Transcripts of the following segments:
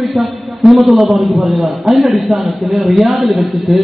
വയ്ക്കാം നിയമത്തുള്ള പാർക്ക് പറഞ്ഞതാണ് അതിന്റെ അടിസ്ഥാനത്തിൽ റിയാദിൽ വെച്ചിട്ട്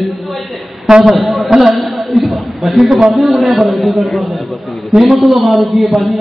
അല്ല കൂടെ പറയാം ബഷീർക്ക് പറഞ്ഞത് നിയമത്തുള്ള ഫാറൂഖിയെ പറഞ്ഞ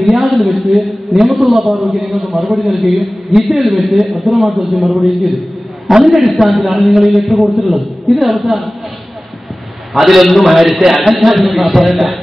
റിയാദിൽ വെച്ച് നിയമത്തുള്ള ഫാറൂഖി നിങ്ങൾക്ക് മറുപടി നൽകുകയും ജിദ്ദയിൽ വെച്ച് സൽഫി മറുപടിയും ചെയ്തു. അതിന്റെ അടിസ്ഥാനത്തിലാണ് നിങ്ങൾ ഈ ലെറ്റർ കൊടുത്തിട്ടുള്ളത്. ഇത് അവസാനം അതിലൊന്നും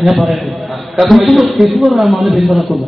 ഞാൻ പറയട്ടെ. ഞാൻ പിന്തുണക്കുന്നത് പിന്തുണക്കുന്നു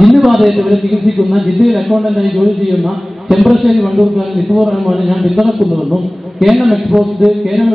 ജിന്നുബാധയെ ഇവരെ ചികിത്സിക്കുന്ന ജില്ലയിൽ അക്കൗണ്ടന്റായി ജോലി ചെയ്യുന്ന ചെമ്പ്രശ്ശേരി വണ്ടൂർക്കാരൻ ഹിസ്ബുർ റഹ്മാനെ ഞാൻ പിന്തുണക്കുന്നുവെന്നും കേരളം എക്സ്പോസ്റ്റ് കേന്ദ്രം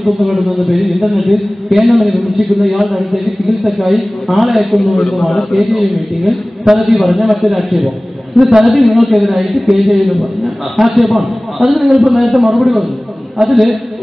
എന്ന പേരിൽ ഇന്റർനെറ്റിൽ കേന്ദ്രമിനെ വിമർശിക്കുന്ന ഇയാളുടെ അടുത്തേക്ക് ചികിത്സക്കായി ആളെ അയക്കുന്നുവെന്നുമാണ് കെ ജെ ഐ മീറ്റിംഗിൽ സലഫി പറഞ്ഞ മറ്റൊരു ആക്ഷേപം. ഇത് സലഫി നിങ്ങൾക്കെതിരായിട്ട് കെ ജെ ഐയിലും പറഞ്ഞ ആക്ഷേപമാണ്. അതിന് നിങ്ങളിപ്പോ നേരത്തെ മറുപടി വന്നു അതിൽ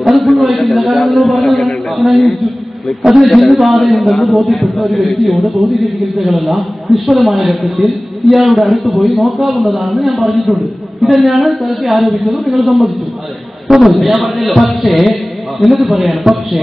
അത് ഫുൾ വായിക്കുന്നില്ല. കാരണം നിങ്ങൾ പറഞ്ഞത് അതിന് ജിന്നുബാധയുണ്ടെന്ന് ബോധ്യപ്പെട്ട ഒരു വ്യക്തിയോട് ഭൗതിക ചികിത്സകളെല്ലാം നിഷ്ഫലമായ ഘട്ടത്തിൽ ഇയാളുടെ അടുത്ത് പോയി നോക്കാവുന്നതാണെന്ന് ഞാൻ പറഞ്ഞിട്ടുണ്ട്. ഇതന്നെയാണ് തലത്തിൽ ആരോപിച്ചത് നിങ്ങൾ സമ്മതിച്ചു. പക്ഷേ എന്നിട്ട് പറയാണ് പക്ഷേ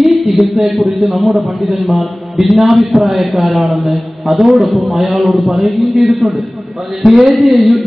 ഈ ചികിത്സയെക്കുറിച്ച് നമ്മുടെ പണ്ഡിതന്മാർ ഭിന്നാഭിപ്രായക്കാരാണെന്ന് അതോടൊപ്പം അയാളോട് പറയുകയും ചെയ്തിട്ടുണ്ട്. കെ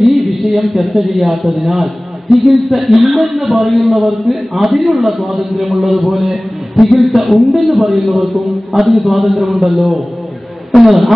ഈ വിഷയം ചർച്ച ചെയ്യാത്തതിനാൽ ചികിത്സ ഇല്ലെന്ന് പറയുന്നവർക്ക് അതിനുള്ള സ്വാതന്ത്ര്യമുള്ളതുപോലെ ചികിത്സ ഉണ്ടെന്ന് പറയുന്നവർക്കും അതിന് സ്വാതന്ത്ര്യമുണ്ടല്ലോ.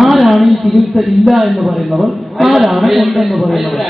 ആരാണ് ഈ ചികിത്സ ഇല്ല എന്ന് പറയുന്നവർ? ആരാണ് ഉണ്ടെന്ന് പറയുന്നവർ?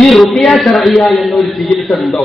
ഈ റുക്കിയ ഷറയ്യ എന്നൊരു ചികിത്സ ഉണ്ടോ?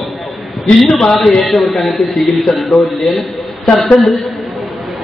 ഇന്ന് ബാധ ഏറ്റവർക്ക് അങ്ങനത്തെ ചികിത്സ ഉണ്ടോ ഇല്ലേന്ന് ചർച്ച ഉണ്ട്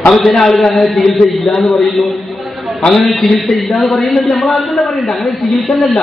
അപ്പൊ ചില ആളുകൾ അങ്ങനെ ചികിത്സ ഇല്ല എന്ന് പറയുന്നു. അങ്ങനെ ചികിത്സ ഇല്ല എന്ന് പറയുന്നത് നമ്മൾ ആരും പറയണ്ട. അങ്ങനെ ചികിത്സ അല്ല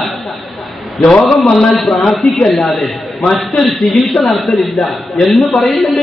രോഗം വന്നാൽ പ്രാർത്ഥിക്കല്ലാതെ മറ്റൊരു ചികിത്സ നടത്തലില്ല എന്ന് പറയുന്നുണ്ട്.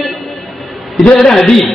ഇതൊരു അടി.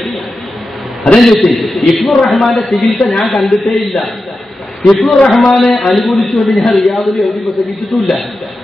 അതേ ചോദിച്ചേ ഇഷ്ണു റഹ്മാന്റെ ചികിത്സ ഞാൻ കണ്ടിട്ടേ ഇല്ല. ഇഷ്ണു റഹ്മാനെ അനുകൂലിച്ചുകൊണ്ട് ഞാൻ റിയാദിൽ എഴുതി പ്രസംഗിച്ചിട്ടില്ല.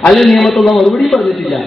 അല്ലെങ്കിൽ നിയമത്തുള്ള മറുപടി പറഞ്ഞിട്ടില്ല.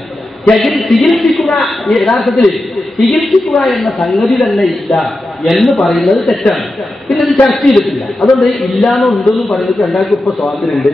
ചകി- ചികിത്സിക്കുക യഥാർത്ഥത്തിൽ ചികിത്സിക്കുക എന്ന സംഗതി തന്നെ ഇല്ല. എന്ന് പറയുന്നത് തെറ്റാണ്. പിന്നെ ഇത് ചർച്ച ചെയ്തിട്ടില്ല. അതുകൊണ്ട് ഇല്ലാന്ന് ഉണ്ടെന്ന് പറയുന്നത് രണ്ടാൾക്കും ഇപ്പൊ സ്വാതന്ത്ര്യമുണ്ട്.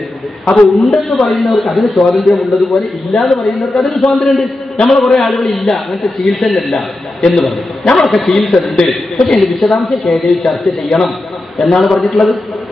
അപ്പൊ ഉണ്ടെന്ന് പറയുന്നവർക്ക് അതിന് സ്വാതന്ത്ര്യം ഉള്ളതുപോലെ ഇല്ല എന്ന് പറയുന്നവർക്ക് അതിന് സ്വാതന്ത്ര്യമുണ്ട്. നമ്മൾ കുറെ ആളുകൾ ഇല്ല. അങ്ങനത്തെ ചികിത്സയല്ല എന്ന് പറഞ്ഞു. നമ്മളൊക്കെ ചികിത്സ ഉണ്ട് പക്ഷെ എന്റെ വിശദാംശം കേട്ടി ചർച്ച ചെയ്യണം എന്നാണ് പറഞ്ഞിട്ടുള്ളത്.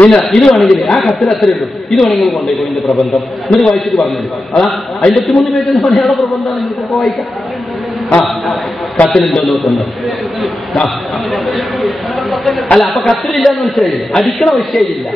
പിന്നെ ഇത് വേണമെങ്കിൽ ആ കത്തിൽ അത്ര ഉള്ളൂ. ഇത് വേണമെങ്കിൽ കൊണ്ടുപോയി ഇതിന്റെ പ്രബന്ധം. എന്നിട്ട് വായിച്ചിട്ട് പറഞ്ഞു അതാ അതിന്റെ മൂന്ന് പേജ് മലയാള പ്രബന്ധമാണ്. നിങ്ങൾക്കൊക്കെ വായിക്കാം. ആ കത്തിലുണ്ടോ നോക്കുന്നു ആ. അല്ല അപ്പൊ കത്തിലില്ല എന്ന് മനസ്സിലായില്ലേ? അടിക്കണ വിഷയമില്ല.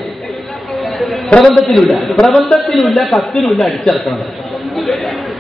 പ്രബന്ധത്തിലുമില്ല പ്രബന്ധത്തിലുമില്ല കത്തിലുമില്ല അടിച്ചിറക്കണം.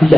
ഇല്ല.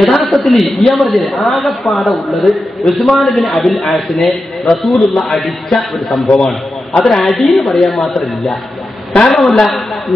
യഥാർത്ഥത്തിൽ ഞാൻ പറഞ്ഞത് ആകെപ്പാടെ ഉള്ളത് ഉസ്മാനബിൻ അബിൽ ആസിനെ റസൂലുള്ള അടിച്ച ഒരു സംഭവമാണ്. അതൊരു എന്ന് പറയാൻ മാത്രമില്ല. കാരണമല്ല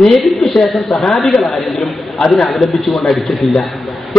നബിക്ക് ശേഷം സഹാബികൾ ആരെങ്കിലും അതിനെ അവലംബിച്ചുകൊണ്ട് അടിച്ചിട്ടില്ല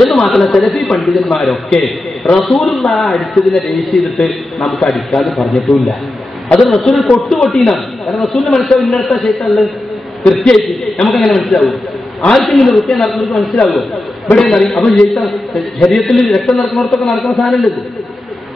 എന്ന് മാത്രമല്ല സെലഫി പണ്ഡിതന്മാരൊക്കെ റസൂലുള്ള അടിച്ചതിനെ ബേസ് ചെയ്തിട്ട് നമുക്ക് അടിക്കാതെ പറഞ്ഞിട്ടുമില്ല. അത് റസൂൽ കൊട്ടുകൊട്ടിന്നാണ് കാരണം റസൂലിന് മനസ്സിലാവും ഇന്നത്തെ ശേഷമുള്ളത് കൃത്യമായിട്ട് നമുക്കങ്ങനെ മനസ്സിലാവും. ആർക്കെങ്കിലും കൃത്യം നടക്കുന്നവർക്ക് മനസ്സിലാവുമോ? ഇവിടെ അപ്പൊ ശരീരത്തിൽ രക്തം നടക്കുന്നവർക്കൊക്കെ നടക്കുന്ന സാധനമല്ലേ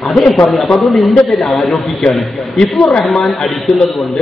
അതേ പറഞ്ഞു. അപ്പൊ അതുകൊണ്ട് എന്റെ പേര് ആരോപിക്കുകയാണ് ഇഫുർ റഹ്മാൻ അടിക്കുന്നത് കൊണ്ട്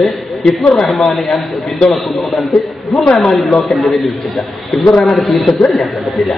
ഇഫുർ റഹ്മാനെ ഞാൻ പിന്തുണക്കുന്നു എന്നിട്ട് ഇഫുർ റഹ്മാൻ ബ്ലോക്ക് എന്റെ പേരിൽ വെച്ചില്ല ഇഫുർ റഹ്മാന്റെ ചികിത്സ ഞാൻ കണ്ടിട്ടില്ല.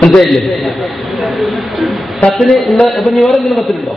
മനസ്സിലായില്ലേ? കത്തിന് ഉള്ള ഇപ്പൊ നീ വേറെന്തെങ്കിലും കത്തിലുണ്ടോ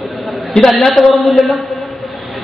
ഇതല്ലാത്ത വേറൊന്നുമില്ലല്ലോ?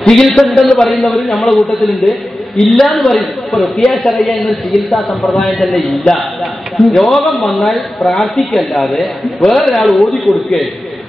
ചികിത്സ ഉണ്ടെന്ന് പറയുന്നവർ നമ്മുടെ കൂട്ടത്തിലുണ്ട്. ഇല്ല എന്ന് പറയും. ഇപ്പൊ റുക്കിയ ശരയ്യ എന്ന ചികിത്സാ സമ്പ്രദായം തന്നെ ഇല്ല. രോഗം വന്നാൽ പ്രാർത്ഥിക്കല്ലാതെ വേറൊരാൾ ഓതിക്കൊടുക്കുക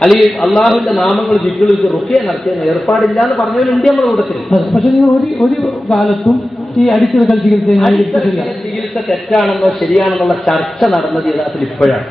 അല്ലെങ്കിൽ അള്ളാഹുവിന്റെ നാമങ്ങൾ ജിഗ്ഗിളിച്ച് റുക്കിയ നടത്തിയ ഏർപ്പാടില്ല എന്ന് പറഞ്ഞവരുണ്ട് നമ്മുടെ കൂട്ടത്തിൽ. പക്ഷെ നിങ്ങൾ ഒരു ഒരു കാലത്തും ഈ അടിച്ചെടുക്കൽ ചികിത്സ ചികിത്സ തെറ്റാണെന്നോ ശരിയാണെന്നുള്ള ചർച്ച നടന്നത് യഥാർത്ഥത്തിൽ ഇപ്പോഴാണ്.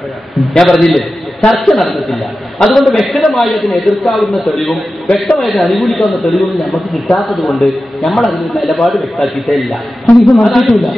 ഞാൻ പറഞ്ഞില്ലേ? ചർച്ച നടന്നിട്ടില്ല. അതുകൊണ്ട് വ്യക്തമായി അതിനെ എതിർക്കാവുന്ന തെളിവും വ്യക്തമായി അനുകൂലിക്കാവുന്ന തെളിവും നമുക്ക് കിട്ടാത്തത് കൊണ്ട് നമ്മൾ അതിന് നിലപാട് വ്യക്താക്കിയിട്ടേ ഇല്ല ചികിത്സ നടത്തിയിട്ടില്ല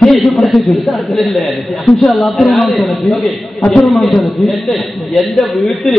ചികിത്സ പഠിച്ചിട്ടില്ല ഇൻഷാല്ലാ, അബ്ദുറഹ്മാൻ സലഫി, അബ്ദുറഹ്മാൻ സലഫി. എന്റെ എന്റെ വീട്ടിൽ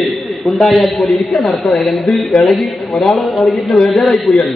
ഉണ്ടായാൽ പോലും എനിക്ക് നടത്തതായാലും എന്ത് ഇളകി ഒരാൾ ഇളകിയിട്ട് വേജാറായി പോയാണ്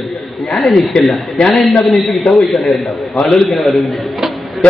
ഞാൻ എനിക്കല്ല. ഞാൻ എന്നാ പിന്നെ എനിക്ക് കിട്ടാൻ പോയിക്കാണ്ടാവും ആളുകൾ ഇങ്ങനെ വരുന്നു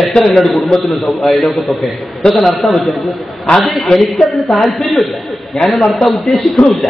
എത്ര എന്നോട് കുടുംബത്തിലും അയലോക്കത്തൊക്കെ ഇതൊക്കെ നടത്താൻ പറ്റും അത് എനിക്കതിന് താല്പര്യമില്ല. ഞാൻ നടത്താൻ ഉദ്ദേശിക്കുന്നില്ല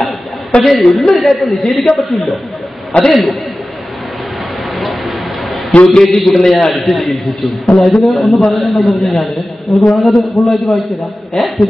പക്ഷേ ഉള്ളൊരു കാര്യം നിഷേധിക്കാൻ പറ്റില്ല അതേ ഉള്ളൂ. യു കെ ജി കുട്ടികളെ ഞാൻ അടിച്ച് ചികിത്സിച്ചു. അല്ല ഇതിൽ ഒന്ന് പറയുന്നതെന്ന് പറഞ്ഞു കഴിഞ്ഞാൽ നമുക്ക് വേണ്ടത് ഫുള്ളായിട്ട്?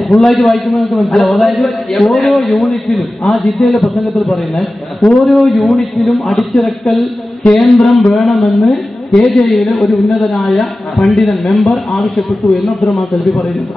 ഫുള്ളായിട്ട് വായിക്കുമ്പോൾ നമുക്ക് മനസ്സിലാവും. അതായത് ഓരോ യൂണിറ്റിലും ആ ജില്ലയിലെ പ്രസംഗത്തിൽ പറയുന്നത് ഓരോ യൂണിറ്റിലും അടിച്ചിറക്കൽ കേന്ദ്രം വേണമെന്ന് കെ ജെയിലെ ഒരു ഉന്നതനായ പണ്ഡിതൻ മെമ്പർ ആവശ്യപ്പെട്ടു എന്ന് അബ്ദുറഹ്മാൻ തൽബി പറയുന്നു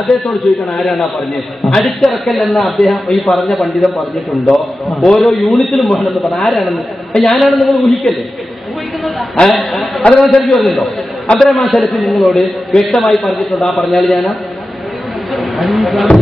അദ്ദേഹത്തോട് ചോദിക്കണം. ആരാണ് പറഞ്ഞത്? അടിച്ചിറക്കൽ എന്ന് അദ്ദേഹം ഈ പറഞ്ഞ പണ്ഡിതൻ പറഞ്ഞിട്ടുണ്ടോ? ഓരോ യൂണിറ്റിലും വേണമെന്ന് പറഞ്ഞ ആരാണെന്ന്? ഞാനാണ് നിങ്ങൾ ഊഹിക്കല്ലേ? അബ്ദുറഹ്മാൻ സെൽഫി പറഞ്ഞിട്ടുണ്ടോ? അബ്ദുറഹ്മാൻ സെൽഫി നിങ്ങളോട് വ്യക്തമായി പറഞ്ഞിട്ടുണ്ട്? ആ പറഞ്ഞാൽ ഞാൻ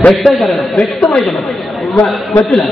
വ്യക്തമായി പറയണം. വ്യക്തമായി പറ്റില്ല.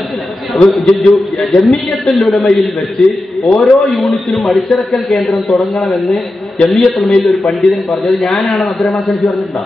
ജമിയത്തുൽ ഉലമയിൽ വെച്ച് ഓരോ യൂണിറ്റിനും അടിച്ചിറക്കൽ കേന്ദ്രം തുടങ്ങണമെന്ന് ജമിയത്തുൽ ഉലമയിൽ ഒരു പണ്ഡിതൻ പറഞ്ഞത് ഞാനാണ് അബ്ദുറഹ്മാൻ സെൽഫി പറഞ്ഞിട്ടുണ്ടോ?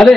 അതെ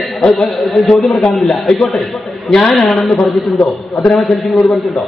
ചോദ്യം എടുക്കാനില്ല ആയിക്കോട്ടെ. ഞാനാണെന്ന് പറഞ്ഞിട്ടുണ്ടോ? അബ്ദുറഹ്മാൻ സെൽഫിനോട് പറഞ്ഞിട്ടുണ്ടോ?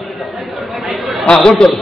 ആ കൊടുത്തോളൂ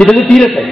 ഇതൊന്ന് തീരട്ടെ.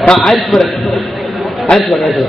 ആ ആയിരത്തി പറയട്ടെ ആരിഫ് പറയട്ടെ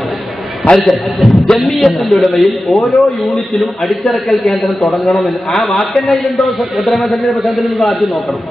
ജമ്മിയത്തിന്റെ ഉടമയിൽ ഓരോ യൂണിറ്റിലും അടിച്ചിറക്കൽ കേന്ദ്രം തുടങ്ങണമെന്ന് ആ വാക്കെണ്ണയിലുണ്ടോ? എത്രമാ സെന്റിന്റെ പ്രശ്നത്തിൽ നിന്ന് ആദ്യം നോക്കണം.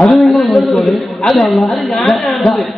അത്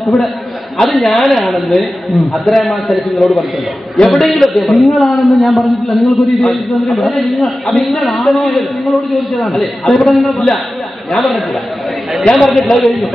ഇവിടെ. അത് ഞാനാണെന്ന്. അബ്ദുറഹ്മാൻ സലഫ് നിങ്ങളോട് പറഞ്ഞിട്ടുണ്ടോ. എവിടെയെങ്കിലും നിങ്ങളാണെന്ന് ഞാൻ പറഞ്ഞിട്ടില്ല. നിങ്ങൾക്കൊരു നിങ്ങളോട് ചോദിച്ചതാണ്. ഇവിടെ നിങ്ങൾ ഞാൻ പറഞ്ഞിട്ടില്ല. ഞാൻ പറഞ്ഞിട്ടില്ല കഴിഞ്ഞു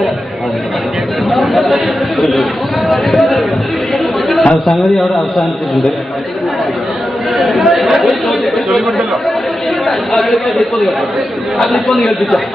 സംഗതി അവിടെ അവസാനിച്ചിട്ടുണ്ട്.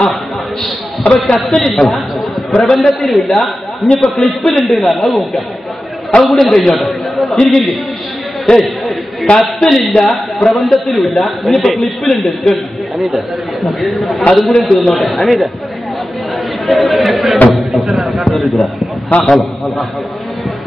ആ അപ്പൊ കത്തിലില്ല പ്രബന്ധത്തിലുമില്ല ഇനിയിപ്പോ ക്ലിപ്പിലുണ്ട് എന്നാണ് അത് നോക്കാം. അത് കൂടി കഴിഞ്ഞോട്ടെ. ഇരിക്കും. ഏയ് കത്തിലില്ല പ്രബന്ധത്തിലുമില്ല ഇനിയിപ്പോ ക്ലിപ്പിലുണ്ട്. അതും കൂടി തീർന്നോട്ടെ അനീത.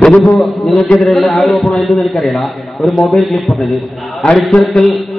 ഇതിപ്പോ നിങ്ങൾക്കെതിരെയുള്ള ആരോപണം എന്തെന്ന് എനിക്കറിയില്ല. ഒരു മൊബൈൽ ക്ലിപ്പ് ഉണ്ടത്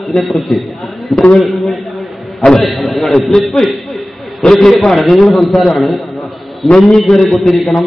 ഇതിനെ കുറിച്ച് അതെ. ക്ലിപ്പ് ഒരു ക്ലിപ്പാണ്. നിങ്ങളുടെ സംസാരമാണ്. നെഞ്ഞി കയറി കുത്തിരിക്കണം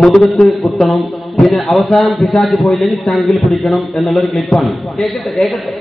മുതുകത്ത് കുത്തണം. പിന്നെ അവസാനം പിശാച്ച് പോയില്ലെങ്കിൽ ടാങ്കിൽ പിടിക്കണം എന്നുള്ളൊരു ക്ലിപ്പാണ്. കേക്കട്ടെ കേക്കട്ടെ.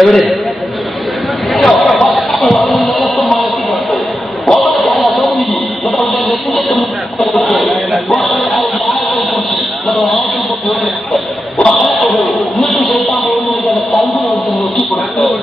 എവിടെ?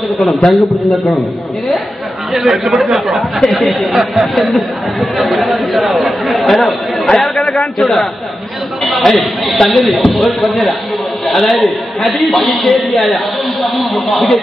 നിൽക്കണം ചങ്ക് പിടിച്ച് നിൽക്കണം. അയാൾക്കത് കാണിച്ചു സംഗതി ഒരു പറഞ്ഞുതരാം അതായത് ഹദീസ് നിഷേധിയായ ഇത്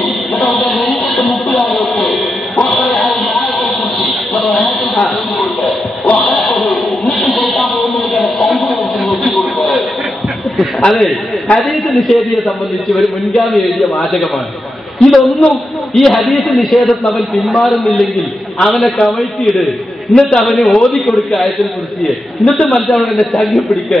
അത് ഹദീസ് നിഷേധിയെ സംബന്ധിച്ച് ഒരു മുൻഗാമി എഴുതിയ വാചകമാണ്. ഇതൊന്നും ഈ ഹദീസ് നിഷേധത്തിന് അവൻ പിന്മാറുന്നില്ലെങ്കിൽ അവനെ കവഴ്ത്തിയിട് എന്നിട്ട് അവന് ഓതിക്കൊടുക്കുക ആയത്തിൽ കുറിച്ച്. എന്നിട്ട് മറ്റവൻ എന്നെ ചങ്ങി പിടിക്കുക.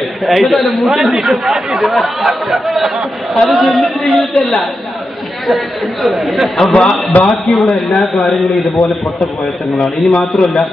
അത് ബാ- ബാക്കിയുള്ള എല്ലാ കാര്യങ്ങളും ഇതുപോലെ പൊട്ടപ്പോയത്തങ്ങളാണ് ഇനി മാത്രമല്ല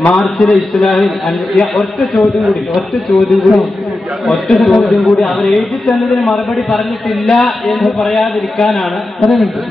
മാർച്ചിലെ ഇസ്ലാമിൽ ഒറ്റ ചോദ്യം കൂടി ഒറ്റ ചോദ്യം കൂടി ഒറ്റ ചോദ്യം കൂടി അവർ എഴുതി തന്നതിന് മറുപടി പറഞ്ഞിട്ടില്ല എന്ന് പറയാതിരിക്കാനാണ്.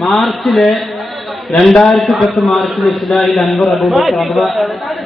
മാർച്ചിലെ രണ്ടായിരത്തി പത്ത് മാർച്ചിൽ ഇസ്ലാഹിൽ അൻവർ അബൂബക്കർ അഥവാ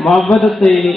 മുഹമ്മദ് സൈനി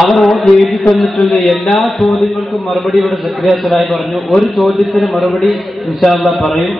അവർ എഴുതി തന്നിട്ടുള്ള എല്ലാ ചോദ്യങ്ങൾക്കും മറുപടി ഇവിടെ സക്രിയ പറഞ്ഞു. ഒരു ചോദ്യത്തിന് മറുപടി ഇൻഷാല്ല പറയും.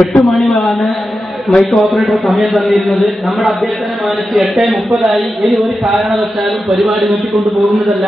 എട്ട് മണിയാണ് മൈക്ക് ഓപ്പറേറ്റർ സമയം തന്നിരുന്നത്. നമ്മുടെ അഭ്യർത്ഥന മാനിച്ച് എട്ട് മുപ്പതായി. ഇനി ഒരു കാരണവശാലും പരിപാടി നീട്ടിക്കൊണ്ടു പോകുന്നതല്ല.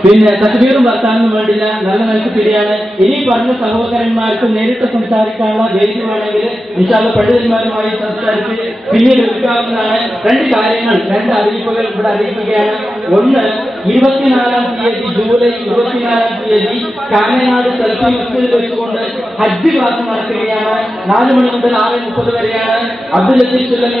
പിന്നെ തക്ബീറും വർത്താനും വേണ്ടില്ല. നല്ല നിലയ്ക്ക് പിടിയാണ്. ഇനി പറഞ്ഞ സഹോദരന്മാർക്ക് നേരിട്ട് സംസാരിക്കാനുള്ള ധൈര്യമാണെങ്കിൽ ഇൻഷാല്ല പണ്ഡിതന്മാരുമായി സംസാരിച്ച് പിന്നീട് എടുക്കാവുന്നതാണ് രണ്ട് കാര്യങ്ങൾ രണ്ട് അറിയിപ്പുകൾ ഇവിടെ അറിയിക്കുകയാണ്. ഒന്ന് ഇരുപത്തിനാലാം തീയതി ജൂലൈ ഇരുപത്തിനാലാം തീയതി കാനനാട് സെൽഫി മസ്ജിദിൽ വെച്ചുകൊണ്ട് ഹജ്ജ് ക്ലാസ് നടക്കുകയാണ്. നാല് മണി മുതൽ ആറ് മുപ്പത് വരെയാണ് അബ്ദുൽ ലത്തീഫ് സുല്ലമി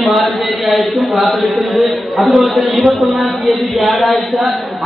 മാറഞ്ചേരി ആയിരിക്കും ക്ലാസ് എടുക്കുന്നത്. അതുപോലെ തന്നെ ഇരുപത്തൊന്നാം തീയതി വ്യാഴാഴ്ച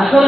അസർ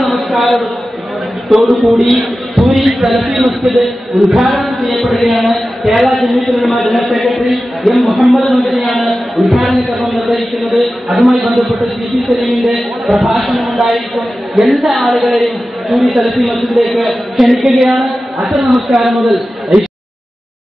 നമസ്കാരത്തോടുകൂടി സൂരി സെൽഫി മസ്ജിദ് ഉദ്ഘാടനം ചെയ്യപ്പെടുകയാണ്. കേരള ജമ്മിത്തുലമ ജനറൽ സെക്രട്ടറി എം മുഹമ്മദ് മന്ത്രിയാണ് ഉദ്ഘാടന കർമ്മം നിർവഹിക്കുന്നത്. അതുമായി ബന്ധപ്പെട്ട് സി പി സലീമിന്റെ പ്രഭാഷണം ഉണ്ടായിരിക്കും. എല്ലാ ആളുകളെയും സൂരി സെൽഫി മസ്ജിദിലേക്ക് ക്ഷണിക്കുകയാണ്. അസർ നമസ്കാരം മുതൽ